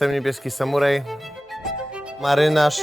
Jestem niebieski samuraj, marynarz,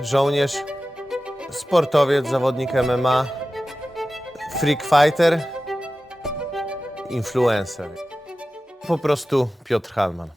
żołnierz, sportowiec, zawodnik MMA, freak fighter, influencer. Po prostu Piotr Halman.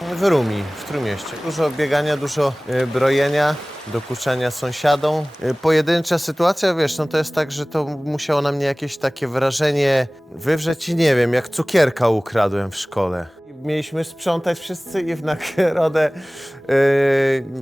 W Rumi, w Trójmieście. Dużo biegania, dużo y, brojenia, dokuczania sąsiadom. Y, pojedyncza sytuacja, wiesz, no to jest tak, że to musiało na mnie jakieś takie wrażenie wywrzeć i nie wiem, jak cukierka ukradłem w szkole. Mieliśmy sprzątać wszyscy i w nagrodę, yy,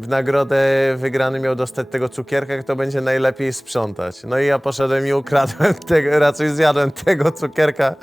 w nagrodę wygrany miał dostać tego cukierka, kto będzie najlepiej sprzątać. No i ja poszedłem i ukradłem tego, raczej zjadłem tego cukierka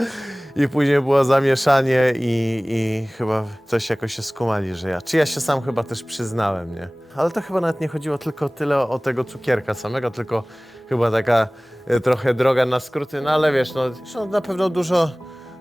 i później było zamieszanie i, i chyba coś jakoś się skumali, że ja. Czy ja się sam chyba też przyznałem, nie? Ale to chyba nawet nie chodziło tylko tyle o tego cukierka samego, tylko chyba taka e, trochę droga na skróty, no ale wiesz, no, no na pewno dużo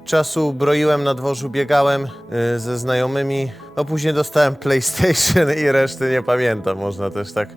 czasu broiłem na dworzu, biegałem y, ze znajomymi. No później dostałem PlayStation i reszty nie pamiętam, można też tak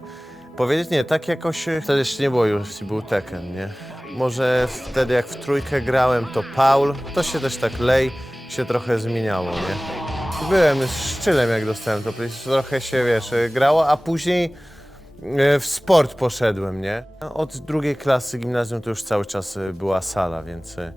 powiedzieć. Nie, tak jakoś wtedy jeszcze nie było UFC, był Tekken, nie? Może wtedy jak w trójkę grałem, to Paul, to się też tak lej, się trochę zmieniało, nie? Byłem szczylem jak dostałem to trochę się, wiesz, grało, a później y, w sport poszedłem, nie? Od drugiej klasy gimnazjum to już cały czas y, była sala, więc y,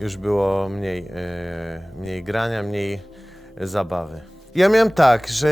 już było mniej, mniej grania, mniej zabawy. Ja miałem tak, że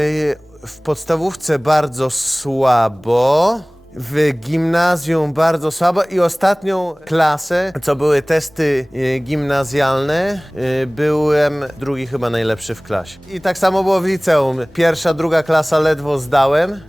w podstawówce bardzo słabo, w gimnazjum bardzo słabo i ostatnią klasę, co były testy y, gimnazjalne, y, byłem drugi chyba najlepszy w klasie. I tak samo było w liceum. Pierwsza, druga klasa ledwo zdałem,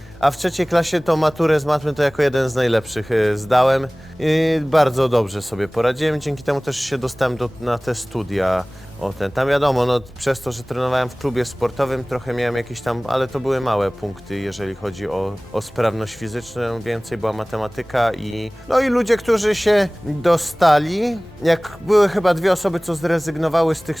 a w trzeciej klasie to maturę z matmy to jako jeden z najlepszych y, zdałem i bardzo dobrze sobie poradziłem. Dzięki temu też się dostałem do, na te studia. O ten, tam wiadomo, no, przez to, że trenowałem w klubie sportowym, trochę miałem jakieś tam, ale to były małe punkty, jeżeli chodzi o, o sprawność fizyczną. Więcej była matematyka i. No i ludzie, którzy się dostali, jak były chyba dwie osoby, co zrezygnowały z tych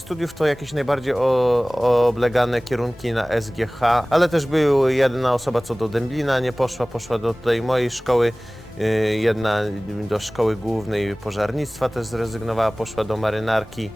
studiów, to jakieś najbardziej o, oblegane kierunki na SGH, ale też była jedna osoba, co do Dęblina nie poszła, poszła do tej mojej szkoły. y, Jedna do szkoły głównej pożarnictwa też zrezygnowała, poszła do marynarki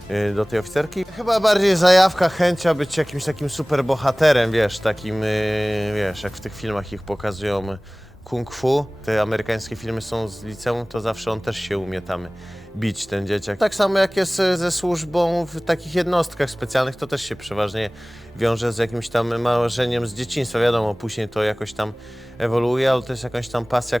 y, do tej oficerki. Chyba bardziej zajawka, chęcia być jakimś takim super bohaterem, wiesz, takim, y, wiesz, jak w tych filmach ich pokazują y, kung fu. Te amerykańskie filmy są z liceum, to zawsze on też się umie tam bić, ten dzieciak. Tak samo jak jest ze służbą w takich jednostkach specjalnych, to też się przeważnie wiąże z jakimś tam marzeniem z dzieciństwa. Wiadomo, później to jakoś tam ewoluuje, ale to jest jakaś tam pasja,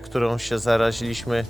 którą się zaraziliśmy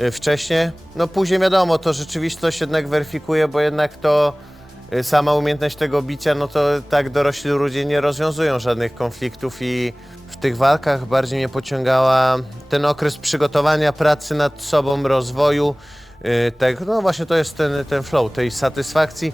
y, wcześniej. No później wiadomo, to rzeczywistość jednak weryfikuje, bo jednak to y, sama umiejętność tego bicia, no to tak dorośli ludzie nie rozwiązują żadnych konfliktów i w tych walkach bardziej mnie pociągała ten okres przygotowania pracy nad sobą, rozwoju tego, no właśnie to jest ten, ten flow, tej satysfakcji,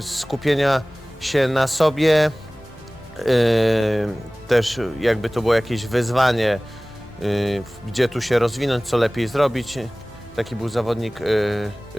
skupienia się na sobie, też jakby to było jakieś wyzwanie, gdzie tu się rozwinąć, co lepiej zrobić. Taki był zawodnik yy,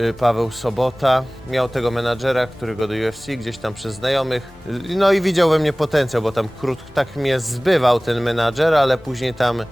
yy, Paweł Sobota. Miał tego menadżera, który go do UFC gdzieś tam przez znajomych. No i widział we mnie potencjał, bo tam krótko tak mnie zbywał ten menadżer, ale później tam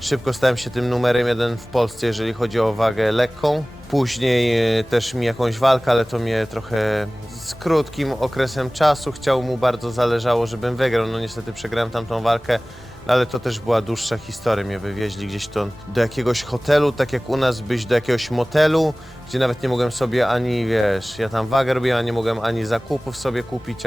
szybko stałem się tym numerem jeden w Polsce, jeżeli chodzi o wagę lekką. Później też mi jakąś walkę, ale to mnie trochę z krótkim okresem czasu. Chciał mu bardzo zależało, żebym wygrał. No niestety przegrałem tamtą walkę, ale to też była dłuższa historia. Mnie wywieźli gdzieś to do jakiegoś hotelu, tak jak u nas byś do jakiegoś motelu, gdzie nawet nie mogłem sobie ani, wiesz, ja tam wagę robiłem, a nie mogłem ani zakupów sobie kupić,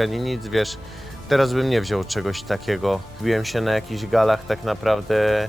ani nic, wiesz. Teraz bym nie wziął czegoś takiego. Biłem się na jakichś galach tak naprawdę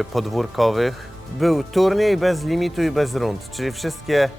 y, podwórkowych. Był turniej bez limitu i bez rund, czyli wszystkie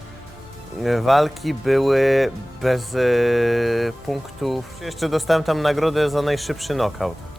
y, walki były bez y, punktów. Jeszcze dostałem tam nagrodę za najszybszy knockout.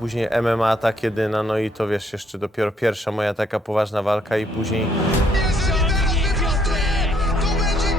Później MMA tak jedyna, no i to wiesz, jeszcze dopiero pierwsza moja taka poważna walka i później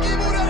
Kimura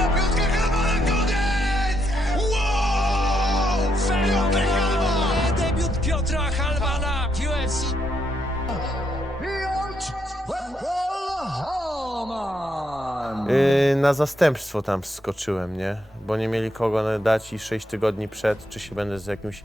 na zastępstwo tam wskoczyłem, nie? Bo nie mieli kogo dać i 6 tygodni przed, czy się będę z jakimś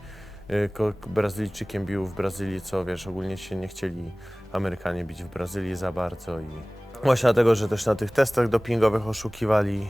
Brazylijczykiem bił w Brazylii, co wiesz, ogólnie się nie chcieli Amerykanie bić w Brazylii za bardzo i właśnie dlatego, że też na tych testach dopingowych oszukiwali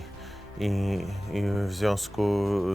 i, i w związku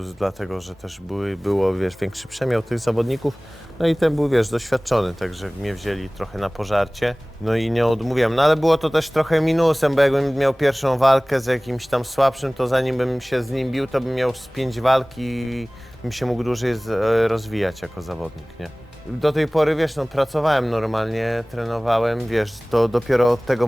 z dlatego, że też były, było, wiesz, większy przemiał tych zawodników, no i ten był, wiesz, doświadczony, także mnie wzięli trochę na pożarcie, no i nie odmówiłem, no ale było to też trochę minusem, bo jakbym miał pierwszą walkę z jakimś tam słabszym, to zanim bym się z nim bił, to bym miał z pięć walki i bym się mógł dłużej e, rozwijać jako zawodnik, nie? Do tej pory, wiesz, no pracowałem normalnie, trenowałem, wiesz, to dopiero od tego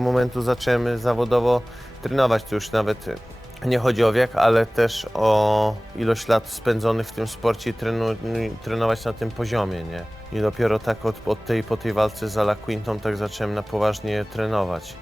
momentu zacząłem zawodowo trenować, to już nawet nie chodzi o wiek, ale też o ilość lat spędzonych w tym sporcie i trenu, trenować na tym poziomie, nie? I dopiero tak od, od tej, po tej walce z Ala Quintą tak zacząłem na poważnie trenować,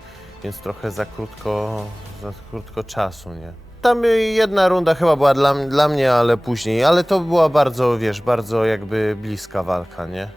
więc trochę za krótko, za krótko czasu, nie? Tam jedna runda chyba była dla, dla mnie, ale później, ale to była bardzo, wiesz, bardzo jakby bliska walka, nie?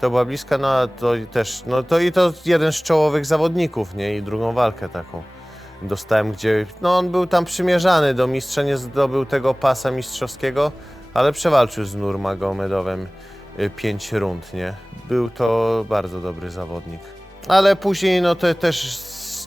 To była bliska, no a to też, no to i to jeden z czołowych zawodników, nie? I drugą walkę taką dostałem, gdzie, no on był tam przymierzany do mistrza, nie zdobył tego pasa mistrzowskiego, ale przewalczył z Nurmagomedowem y, pięć rund, nie? Był to bardzo dobry zawodnik. Ale później, no to też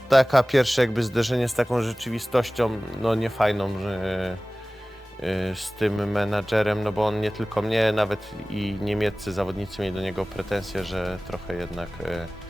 taka pierwsze jakby zderzenie z taką rzeczywistością, no niefajną, że y, z tym menadżerem, no bo on nie tylko mnie, nawet i niemieccy zawodnicy mieli do niego pretensje, że trochę jednak y,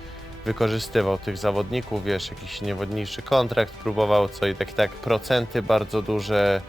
wykorzystywał tych zawodników, wiesz, jakiś niewodniejszy kontrakt próbował, co i tak, tak procenty bardzo duże,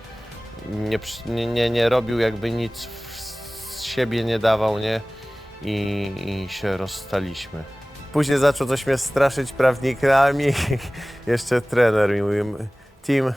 nie, nie, nie, robił jakby nic z siebie nie dawał, nie? I, I się rozstaliśmy. Później zaczął coś mnie straszyć prawnikami, jeszcze trener mi mówił, team,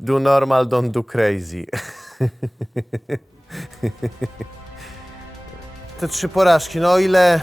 do normal, don't do crazy. Te trzy porażki, no o ile y,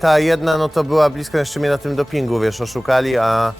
ta jedna, no to była blisko jeszcze mnie na tym dopingu, wiesz, oszukali, a,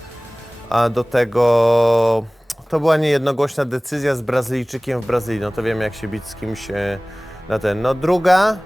a do tego to była niejednogłośna decyzja z Brazylijczykiem w Brazylii, no to wiem jak się bić z kimś y, na ten. No druga,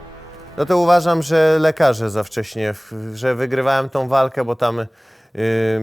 no to uważam, że lekarze za wcześnie, w- że wygrywałem tą walkę, bo tam y,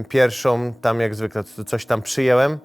pierwszą, tam jak zwykle coś tam przyjęłem,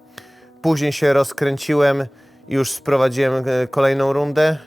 później się rozkręciłem i już sprowadziłem y, kolejną rundę.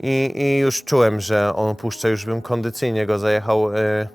I, I już czułem, że on puszcza, już bym kondycyjnie go zajechał, y,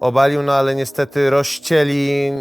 obalił, no ale niestety rozcięli,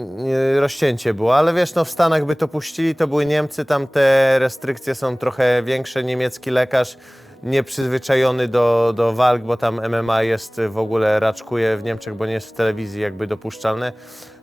y, rozcięcie było. Ale wiesz, no w Stanach by to puścili, to były Niemcy, tam te restrykcje są trochę większe. Niemiecki lekarz nieprzyzwyczajony do, do walk, bo tam MMA jest w ogóle, raczkuje w Niemczech, bo nie jest w telewizji jakby dopuszczalne,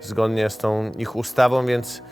zgodnie z tą ich ustawą, więc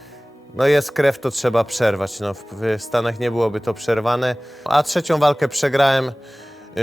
no jest krew, to trzeba przerwać. No, w, w Stanach nie byłoby to przerwane. A trzecią walkę przegrałem, yy,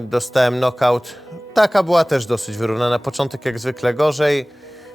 dostałem knockout. Taka była też dosyć wyrównana. Początek jak zwykle gorzej,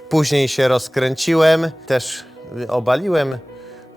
później się rozkręciłem, też obaliłem,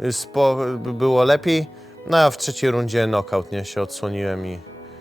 y, spo, było lepiej. No a w trzeciej rundzie knockout, nie, się odsłoniłem i,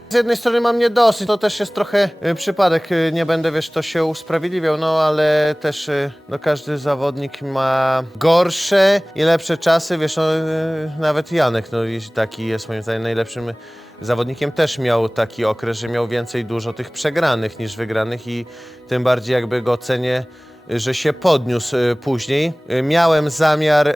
z jednej strony mam niedosyt, to też jest trochę y, przypadek, y, nie będę, wiesz, to się usprawiedliwiał, no ale też y, no, każdy zawodnik ma gorsze i lepsze czasy, wiesz, no, y, nawet Janek, no taki jest moim zdaniem najlepszym zawodnikiem, też miał taki okres, że miał więcej dużo tych przegranych niż wygranych i tym bardziej jakby go cenię że się podniósł y, później. Y, Miałem zamiar y,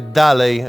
dalej,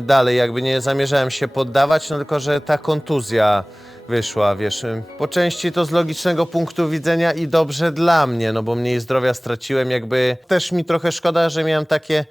dalej jakby nie zamierzałem się poddawać, no tylko że ta kontuzja wyszła, wiesz. Po części to z logicznego punktu widzenia i dobrze dla mnie, no bo mniej zdrowia straciłem, jakby też mi trochę szkoda, że miałem takie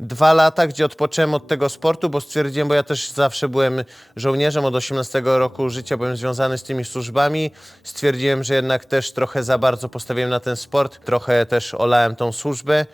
dwa lata, gdzie odpocząłem od tego sportu, bo stwierdziłem, bo ja też zawsze byłem żołnierzem, od 18 roku życia byłem związany z tymi służbami. Stwierdziłem, że jednak też trochę za bardzo postawiłem na ten sport, trochę też olałem tą służbę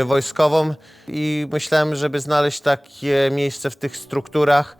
y, wojskową i myślałem, żeby znaleźć takie miejsce w tych strukturach,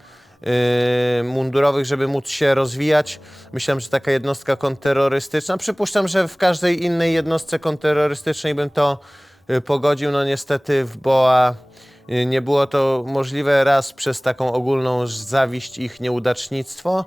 mundurowych, żeby móc się rozwijać. Myślałem, że taka jednostka kontrterrorystyczna. Przypuszczam, że w każdej innej jednostce kontrterrorystycznej bym to y, pogodził. No niestety w BOA y, nie było to możliwe raz przez taką ogólną zawiść ich nieudacznictwo.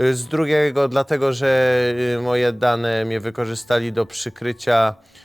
y, Z drugiego dlatego, że y, moje dane mnie wykorzystali do przykrycia y,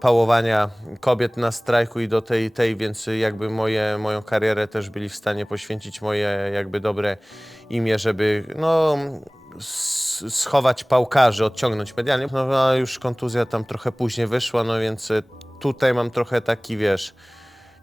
pałowania kobiet na strajku i do tej, tej więc jakby moje, moją karierę też byli w stanie poświęcić moje jakby dobre imię, żeby no schować pałkarzy, odciągnąć medialnie. No a już kontuzja tam trochę później wyszła, no więc y, tutaj mam trochę taki, wiesz,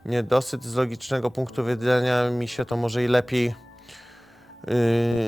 niedosyt z logicznego punktu widzenia mi się to może i lepiej yy,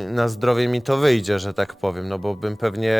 na zdrowie mi to wyjdzie, że tak powiem, no bo bym pewnie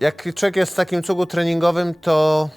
jak człowiek jest w takim cugu treningowym, to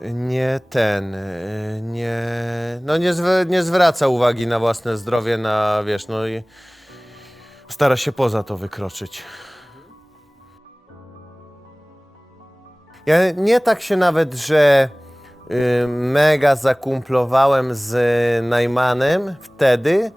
nie ten, y, nie, no nie, zw- nie zwraca uwagi na własne zdrowie, na, wiesz, no i stara się poza to wykroczyć. Ja nie tak się nawet, że y, mega zakumplowałem z Najmanem wtedy,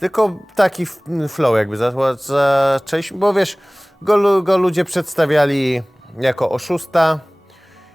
tylko taki flow jakby za- zaczęliśmy, bo wiesz, go, go ludzie przedstawiali jako oszusta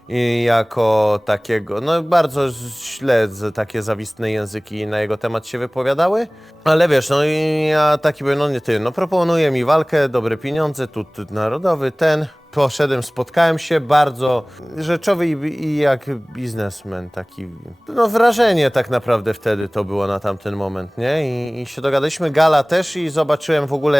i jako takiego, no bardzo źle takie zawistne języki na jego temat się wypowiadały, ale wiesz, no i ja taki byłem, no nie ty, no proponuje mi walkę, dobre pieniądze, tu, tu narodowy, ten, poszedłem, spotkałem się, bardzo rzeczowy i, i jak biznesmen taki, no wrażenie tak naprawdę wtedy to było na tamten moment, nie? I, i się dogadaliśmy, gala też i zobaczyłem w ogóle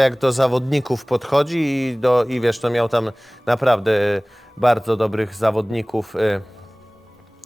jak do zawodników podchodzi i, do, i wiesz, no miał tam naprawdę bardzo dobrych zawodników y,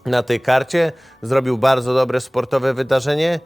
na tej karcie, zrobił bardzo dobre sportowe wydarzenie,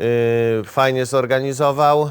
y, fajnie zorganizował,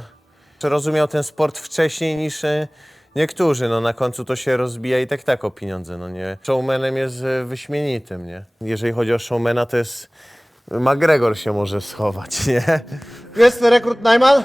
rozumiał ten sport wcześniej niż y, niektórzy, no na końcu to się rozbija i tak tak o pieniądze, no nie. Showmanem jest wyśmienitym, nie. Jeżeli chodzi o showmana, to jest McGregor się może schować, nie. Jest rekrut Najman?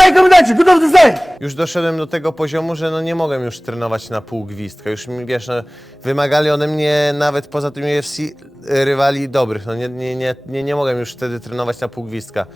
Panie komendancie, gotowy do zdań! Już doszedłem do tego poziomu, że no nie mogłem już trenować na pół gwizdka. Już mi, wiesz, no, wymagali ode mnie nawet poza tym UFC rywali dobrych. No nie, nie, nie, nie, nie mogłem już wtedy trenować na pół gwizdka.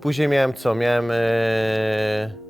Później miałem co? Miałem... E...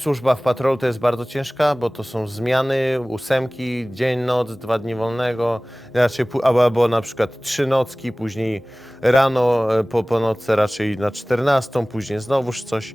Służba w patrolu to jest bardzo ciężka, bo to są zmiany, ósemki, dzień, noc, dwa dni wolnego, raczej, albo, na przykład trzy nocki, później rano, e, po, po nocy raczej na 14, później znowuż coś.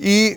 I,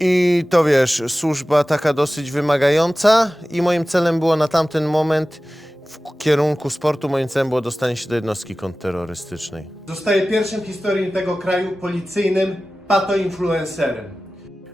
I to wiesz, służba taka dosyć wymagająca i moim celem było na tamten moment w kierunku sportu, moim celem było dostanie się do jednostki kontrterrorystycznej. Zostaje pierwszym w historii tego kraju policyjnym pato-influencerem.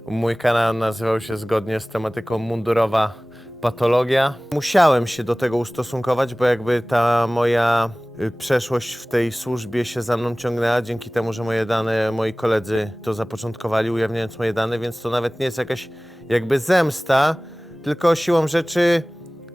Mój kanał nazywał się zgodnie z tematyką mundurowa patologia. Musiałem się do tego ustosunkować, bo jakby ta moja y, przeszłość w tej służbie się za mną ciągnęła, dzięki temu, że moje dane, moi koledzy to zapoczątkowali, ujawniając moje dane, więc to nawet nie jest jakaś jakby zemsta, tylko siłą rzeczy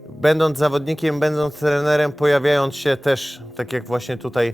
będąc zawodnikiem, będąc trenerem, pojawiając się też, tak jak właśnie tutaj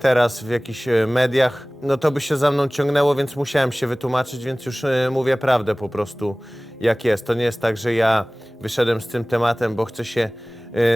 teraz w jakichś e, mediach, no to by się za mną ciągnęło, więc musiałem się wytłumaczyć, więc już e, mówię prawdę po prostu, jak jest. To nie jest tak, że ja wyszedłem z tym tematem, bo chcę się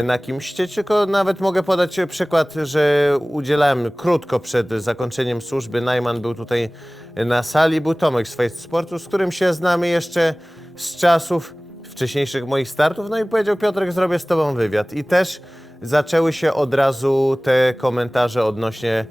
na kimś chcieć, tylko nawet mogę podać przykład, że udzielałem krótko przed zakończeniem służby. Najman był tutaj na sali, był Tomek z Face Sportu, z którym się znamy jeszcze z czasów wcześniejszych moich startów, no i powiedział Piotrek, zrobię z tobą wywiad. I też zaczęły się od razu te komentarze odnośnie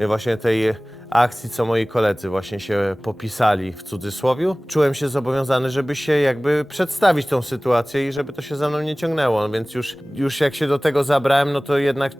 y, właśnie tej akcji, co moi koledzy właśnie się popisali w cudzysłowiu. Czułem się zobowiązany, żeby się jakby przedstawić tą sytuację i żeby to się za mną nie ciągnęło, no więc już, już jak się do tego zabrałem, no to jednak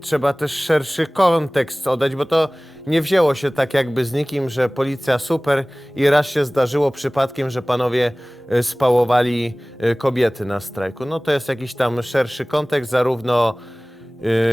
trzeba też szerszy kontekst oddać, bo to nie wzięło się tak jakby z nikim, że policja super i raz się zdarzyło przypadkiem, że panowie y, spałowali y, kobiety na strajku. No to jest jakiś tam szerszy kontekst, zarówno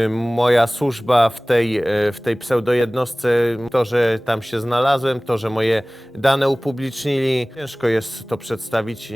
y, moja służba w tej, w tej pseudojednostce, to, że tam się znalazłem, to, że moje dane upublicznili. Ciężko jest to przedstawić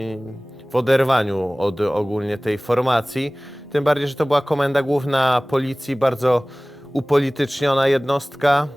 w oderwaniu od ogólnie tej formacji. Tym bardziej, że to była komenda główna policji, bardzo upolityczniona jednostka.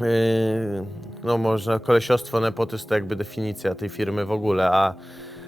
Yy, no można, kolesiostwo, nepotyzm to jakby definicja tej firmy w ogóle, a,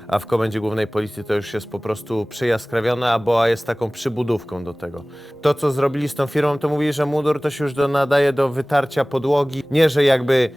a w Komendzie Głównej Policji to już jest po prostu przyjaskrawione, a BOA jest taką przybudówką do tego. To, co zrobili z tą firmą, to mówili, że mundur to się już do, nadaje do wytarcia podłogi. Nie, że jakby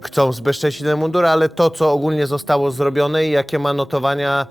chcą zbezcześcić ten mundur, ale to, co ogólnie zostało zrobione i jakie ma notowania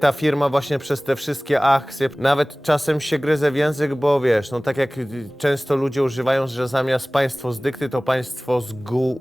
ta firma właśnie przez te wszystkie akcje. Nawet czasem się gryzę w język, bo wiesz, no tak jak y, często ludzie używają, że zamiast państwo z dykty, to państwo z gu...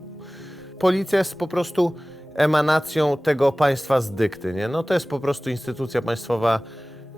Policja jest po prostu emanacją tego państwa z dykty, nie? No to jest po prostu instytucja państwowa.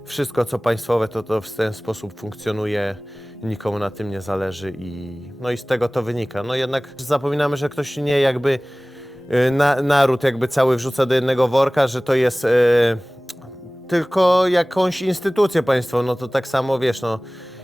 Wszystko, co państwowe, to, to w ten sposób funkcjonuje, nikomu na tym nie zależy i no i z tego to wynika. No jednak zapominamy, że ktoś nie jakby y, na, naród jakby cały wrzuca do jednego worka, że to jest y, tylko jakąś instytucję państwową, no to tak samo wiesz, no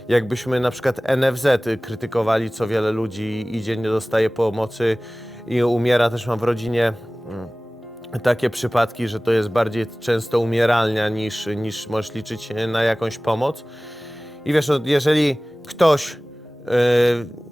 jakbyśmy na przykład NFZ krytykowali, co wiele ludzi idzie, nie dostaje pomocy i umiera, też mam w rodzinie mm, takie przypadki, że to jest bardziej często umieralnia niż, niż możesz liczyć na jakąś pomoc. I wiesz, no, jeżeli ktoś y,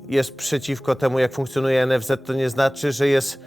jest przeciwko temu, jak funkcjonuje NFZ, to nie znaczy, że jest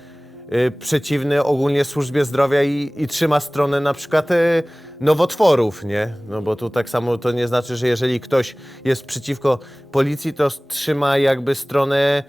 przeciwny ogólnie służbie zdrowia i, i trzyma stronę na przykład y, nowotworów, nie? No bo tu tak samo to nie znaczy, że jeżeli ktoś jest przeciwko policji, to trzyma jakby stronę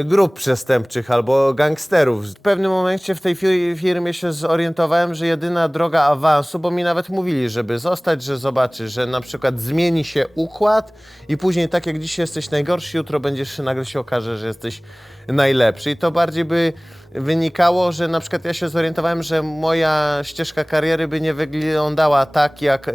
y, grup przestępczych albo gangsterów. W pewnym momencie w tej fir- firmie się zorientowałem, że jedyna droga awansu, bo mi nawet mówili, żeby zostać, że zobaczy, że na przykład zmieni się układ i później tak jak dzisiaj jesteś najgorszy, jutro będziesz nagle się okaże, że jesteś najlepszy. I to bardziej by wynikało, że na przykład ja się zorientowałem, że moja ścieżka kariery by nie wyglądała tak jak e,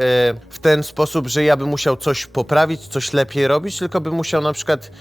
w ten sposób, że ja bym musiał coś poprawić, coś lepiej robić, tylko bym musiał na przykład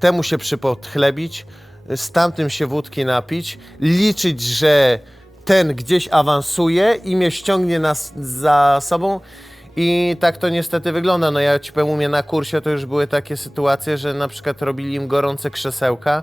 temu się przypodchlebić, z tamtym się wódki napić, liczyć, że ten gdzieś awansuje i mnie ściągnie nas za sobą. I tak to niestety wygląda. No ja ci powiem, u mnie na kursie to już były takie sytuacje, że na przykład robili im gorące krzesełka,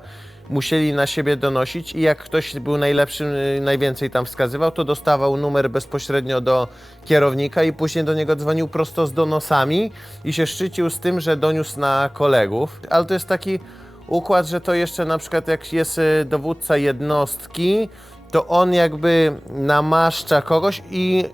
musieli na siebie donosić i jak ktoś był najlepszym, y, najwięcej tam wskazywał, to dostawał numer bezpośrednio do kierownika i później do niego dzwonił prosto z donosami i się szczycił z tym, że doniósł na kolegów. Ale to jest taki układ, że to jeszcze na przykład jak jest y, dowódca jednostki, to on jakby namaszcza kogoś i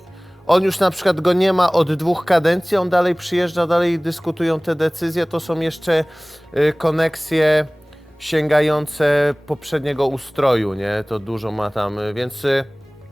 on już na przykład go nie ma od dwóch kadencji, on dalej przyjeżdża, dalej dyskutują te decyzje, to są jeszcze y, koneksje sięgające poprzedniego ustroju, nie? To dużo ma tam, y, więc y,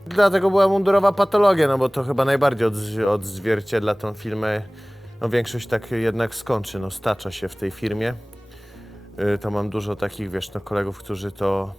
dlatego była mundurowa patologia, no bo to chyba najbardziej odz- odzwierciedla tą firmę. No większość tak jednak skończy, no stacza się w tej firmie. Y, To mam dużo takich, wiesz, no kolegów, którzy to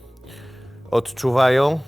odczuwają,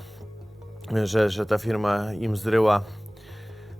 że, że ta firma im zryła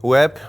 łeb,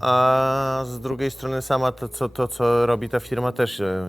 a z drugiej strony sama to, co, to, co robi ta firma też e,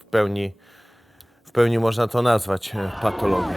w pełni, pełni można to nazwać e, patologią.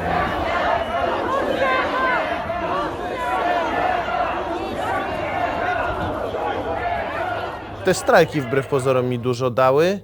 Te strajki wbrew pozorom mi dużo dały,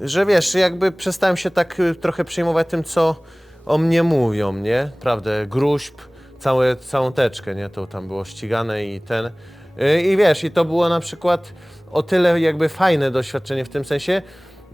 że wiesz, jakby przestałem się tak y, trochę przejmować tym, co o mnie mówią, nie? Prawdę, gruźb, całe, całą teczkę, nie? To tam było ścigane i ten. Y, I wiesz, i to było na przykład o tyle jakby fajne doświadczenie w tym sensie,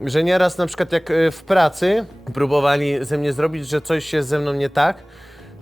że nieraz na przykład jak y, w pracy próbowali ze mnie zrobić, że coś jest ze mną nie tak,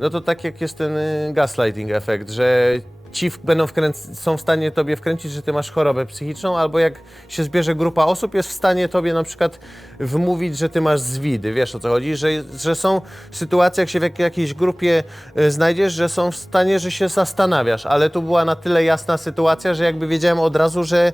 no to tak jak jest ten y, gaslighting efekt, że ci będą są w stanie tobie wkręcić, że ty masz chorobę psychiczną, albo jak się zbierze grupa osób, jest w stanie tobie na przykład wmówić, że ty masz zwidy. Wiesz o co chodzi? Że, że są sytuacje, jak się w jak- jakiejś grupie y, znajdziesz, że są w stanie, że się zastanawiasz, ale tu była na tyle jasna sytuacja, że jakby wiedziałem od razu, że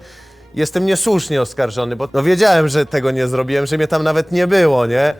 jestem niesłusznie oskarżony, bo no wiedziałem, że tego nie zrobiłem, że mnie tam nawet nie było, nie?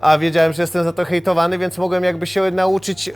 A wiedziałem, że jestem za to hejtowany, więc mogłem jakby się nauczyć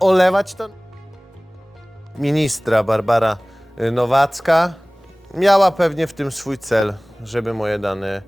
olewać to. Ministra Barbara y, Nowacka miała pewnie w tym swój cel, żeby moje dane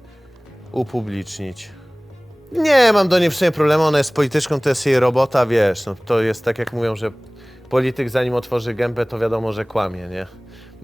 upublicznić. Nie mam do niej w sumie problemu, ona jest polityczką, to jest jej robota, wiesz, no, to jest tak jak mówią, że polityk zanim otworzy gębę, to wiadomo, że kłamie, nie?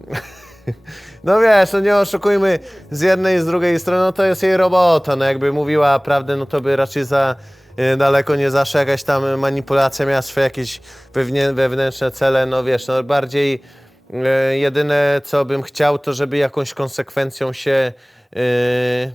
No wiesz, no nie oszukujmy z jednej i z drugiej strony, no to jest jej robota, no jakby mówiła prawdę, no to by raczej za y, daleko nie zaszła, jakaś tam manipulacja miała swoje jakieś wewnę- wewnętrzne cele, no wiesz, no bardziej y, jedyne co bym chciał, to żeby jakąś konsekwencją się y,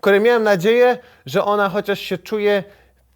Które miałem nadzieję, że ona chociaż się czuje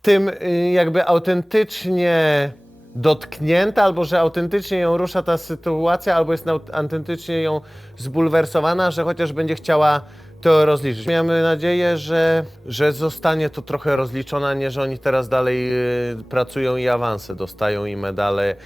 tym y, jakby autentycznie dotknięta, albo że autentycznie ją rusza ta sytuacja, albo jest autentycznie ją zbulwersowana, że chociaż będzie chciała to rozliczyć. Miałem nadzieję, że, że zostanie to trochę rozliczone, a nie że oni teraz dalej y, pracują i awanse dostają i medale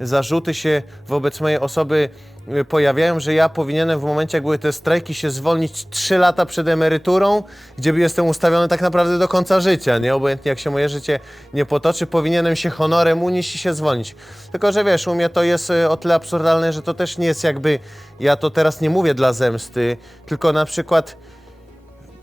zarzuty się wobec mojej osoby y, pojawiają, że ja powinienem w momencie, jak były te strajki, się zwolnić 3 lata przed emeryturą, gdzie jestem ustawiony tak naprawdę do końca życia, nie? Obojętnie jak się moje życie nie potoczy, powinienem się honorem unieść i się zwolnić. Tylko, że wiesz, u mnie to jest y, o tyle absurdalne, że to też nie jest jakby, ja to teraz nie mówię dla zemsty, tylko na przykład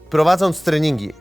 prowadząc treningi,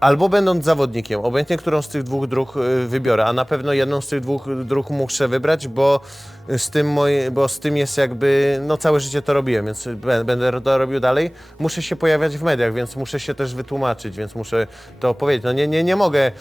Albo będąc zawodnikiem, obojętnie którą z tych dwóch dróg y, wybiorę, a na pewno jedną z tych dwóch dróg muszę wybrać, bo z tym, bo z tym jest jakby, no całe życie to robiłem, więc bę- będę to robił dalej. Muszę się pojawiać w mediach, więc muszę się też wytłumaczyć, więc muszę to powiedzieć. No nie, nie, nie mogę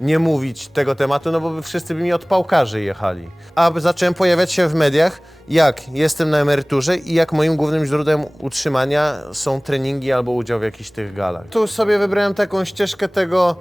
nie mówić tego tematu, no bo wszyscy by mi od pałkarzy jechali. A zacząłem pojawiać się w mediach, jak jestem na emeryturze i jak moim głównym źródłem utrzymania są treningi albo udział w jakichś tych galach. Tu sobie wybrałem taką ścieżkę tego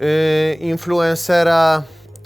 yy, influencera,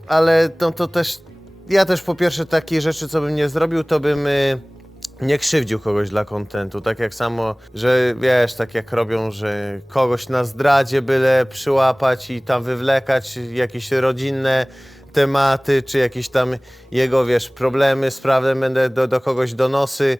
ale no to też, ja też po pierwsze takiej rzeczy, co bym nie zrobił, to bym... Yy, nie krzywdził kogoś dla kontentu, tak jak samo, że wiesz, tak jak robią, że kogoś na zdradzie byle przyłapać i tam wywlekać jakieś rodzinne tematy, czy jakieś tam jego, wiesz, problemy, sprawy, będę do, do kogoś donosy.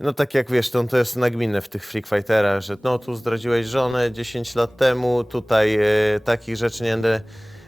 No tak jak wiesz, to, to jest nagminne w tych Freak Fighterach, że no tu zdradziłeś żonę 10 lat temu, tutaj e, takich rzeczy nie będę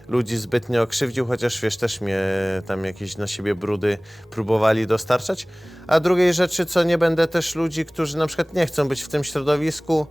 ludzi zbytnio krzywdził, chociaż wiesz, też mnie tam jakieś na siebie brudy próbowali dostarczać. A drugiej rzeczy, co nie będę też ludzi, którzy na przykład nie chcą być w tym środowisku,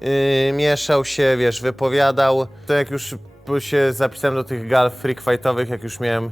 yy, mieszał się, wiesz, wypowiadał. To jak już się zapisałem do tych gal freak fightowych, jak już miałem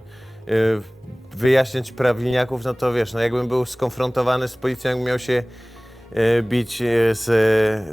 yy, wyjaśniać prawilniaków, no to wiesz, no jakbym był skonfrontowany z policją, jakbym miał się e, bić e, z,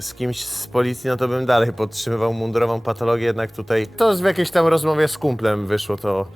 z kimś z policji, no to bym dalej podtrzymywał mundurową patologię, jednak tutaj to w jakiejś tam rozmowie z kumplem wyszło to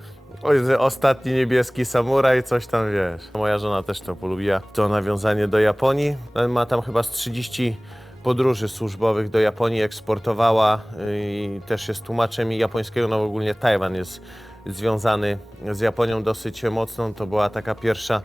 oj, ostatni niebieski samuraj, coś tam wiesz. Moja żona też to polubiła, to nawiązanie do Japonii. Ma tam chyba z 30 podróży służbowych do Japonii, eksportowała y, i też jest tłumaczem japońskiego, no ogólnie Tajwan jest związany z Japonią dosyć mocno, to była taka pierwsza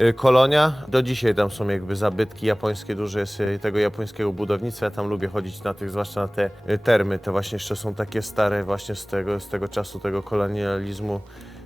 y, kolonia. Do dzisiaj tam są jakby zabytki japońskie, dużo jest y, tego japońskiego budownictwa. Ja tam lubię chodzić na tych, zwłaszcza na te y, termy. To właśnie jeszcze są takie stare właśnie z tego, z tego czasu, tego kolonializmu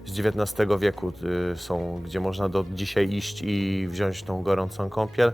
z XIX wieku są, gdzie można do dzisiaj iść i wziąć tą gorącą kąpiel.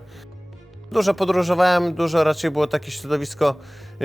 Dużo podróżowałem, dużo raczej było takie środowisko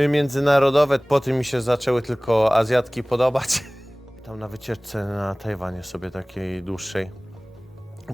międzynarodowe. Po tym mi się zaczęły tylko Azjatki podobać. Tam na wycieczce na Tajwanie sobie takiej dłuższej.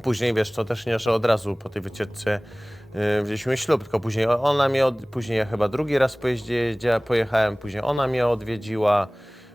Później wiesz, to też nie, że od razu po tej wycieczce yy, wzięliśmy ślub, tylko później ona mnie, od, później ja chyba drugi raz pojechałem, później ona mnie odwiedziła,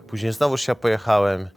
później znowuż ja pojechałem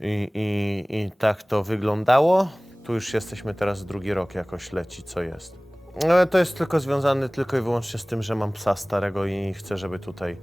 i, i, i tak to wyglądało. Tu już jesteśmy teraz drugi rok jakoś leci, co jest. No, to jest tylko związane tylko i wyłącznie z tym, że mam psa starego i chcę, żeby tutaj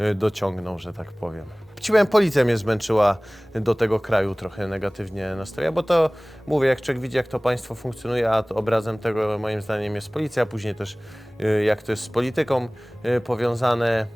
y, dociągnął, że tak powiem. Ci policja mnie zmęczyła do tego kraju trochę negatywnie nastroja, bo to mówię, jak człowiek widzi, jak to państwo funkcjonuje, a to obrazem tego moim zdaniem jest policja, później też y, jak to jest z polityką y, powiązane.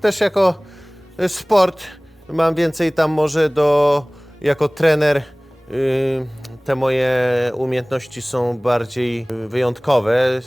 Też jako y, sport mam więcej tam może do, jako trener te moje umiejętności są bardziej wyjątkowe.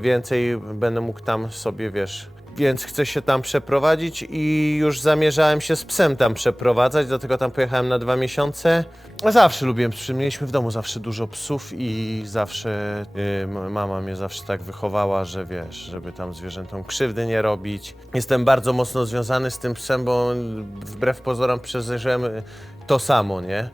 Więcej będę mógł tam sobie, wiesz, więc chcę się tam przeprowadzić i już zamierzałem się z psem tam przeprowadzać, dlatego tam pojechałem na dwa miesiące. Zawsze lubiłem psy, mieliśmy w domu zawsze dużo psów i zawsze y, mama mnie zawsze tak wychowała, że wiesz, żeby tam zwierzętom krzywdy nie robić. Jestem bardzo mocno związany z tym psem, bo wbrew pozorom przeżyłem y, to samo, nie?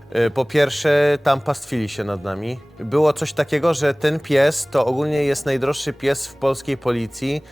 Y, Po pierwsze, tam pastwili się nad nami. Było coś takiego, że ten pies to ogólnie jest najdroższy pies w polskiej policji,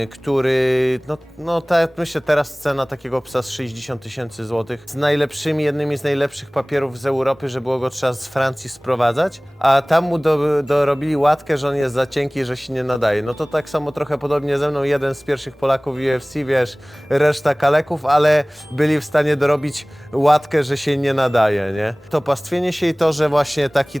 y, który, no, no tak myślę, teraz cena takiego psa z 60 tysięcy złotych, z najlepszymi, jednymi z najlepszych papierów z Europy, że było go trzeba z Francji sprowadzać, a tam mu do, dorobili łatkę, że on jest za cienki, że się nie nadaje. No to tak samo trochę podobnie ze mną, jeden z pierwszych Polaków UFC, wiesz, reszta kaleków, ale byli w stanie dorobić łatkę, że się nie nadaje, nie? To pastwienie się i to, że właśnie taki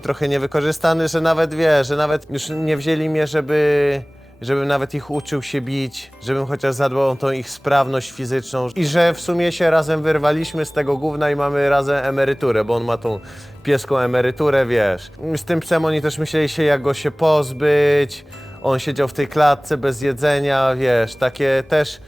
trochę niewykorzystany, że nawet wie, że nawet już nie wzięli mnie, żeby żebym nawet ich uczył się bić, żebym chociaż zadbał o tą ich sprawność fizyczną i że w sumie się razem wyrwaliśmy z tego gówna i mamy razem emeryturę, bo on ma tą pieską emeryturę, wiesz. Z tym psem oni też myśleli się, jak go się pozbyć, on siedział w tej klatce bez jedzenia, wiesz, takie też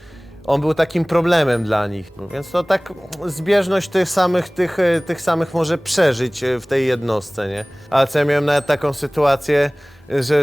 on był takim problemem dla nich. Więc to tak zbieżność tych samych, tych, e, tych samych może przeżyć e, w tej jednostce, nie? Ale co ja miałem nawet taką sytuację, że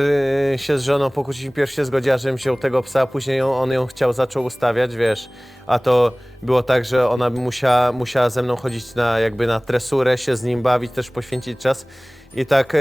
e, się z żoną pokłóciliśmy, pierw się zgodziła, żebym wziął tego psa, a później on ją chciał, zaczął ustawiać, wiesz. A to było tak, że ona musiała, musiała ze mną chodzić na jakby na tresurę, się z nim bawić, też poświęcić czas. I tak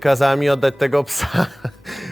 kazała mi oddać tego psa,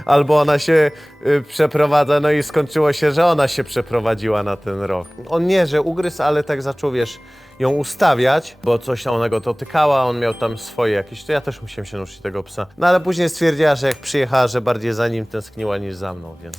albo ona się y, przeprowadza, no i skończyło się, że ona się przeprowadziła na ten rok. On nie, że ugryzł, ale tak zaczął, wiesz, ją ustawiać, bo coś ona go dotykała, on miał tam swoje jakieś, to ja też musiałem się nauczyć tego psa. No ale później stwierdziła, że jak przyjechała, że bardziej za nim tęskniła niż za mną, więc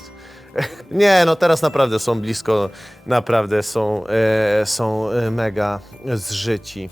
Nie, no teraz naprawdę są blisko, naprawdę są, e, są e, mega zżyci.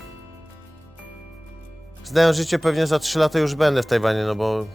Zdają życie pewnie za 3 lata już będę w Tajwanie, no bo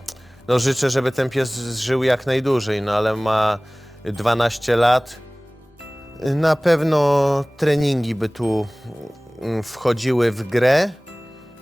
no życzę, żeby ten pies żył jak najdłużej, no ale ma 12 lat. Na pewno treningi by tu mm, wchodziły w grę,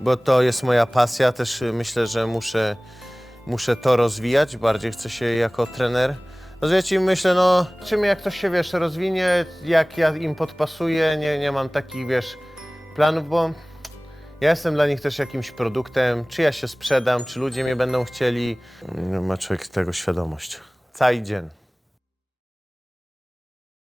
bo to jest moja pasja. Też y, myślę, że muszę, muszę to rozwijać. Bardziej chcę się jako trener rozwijać i myślę, no, czym jak to się, wiesz, rozwinie, jak ja im podpasuję, nie, nie mam takich, wiesz, planów, bo ja jestem dla nich też jakimś produktem, czy ja się sprzedam, czy ludzie mnie będą chcieli. Ma człowiek tego świadomość. Cały dzień.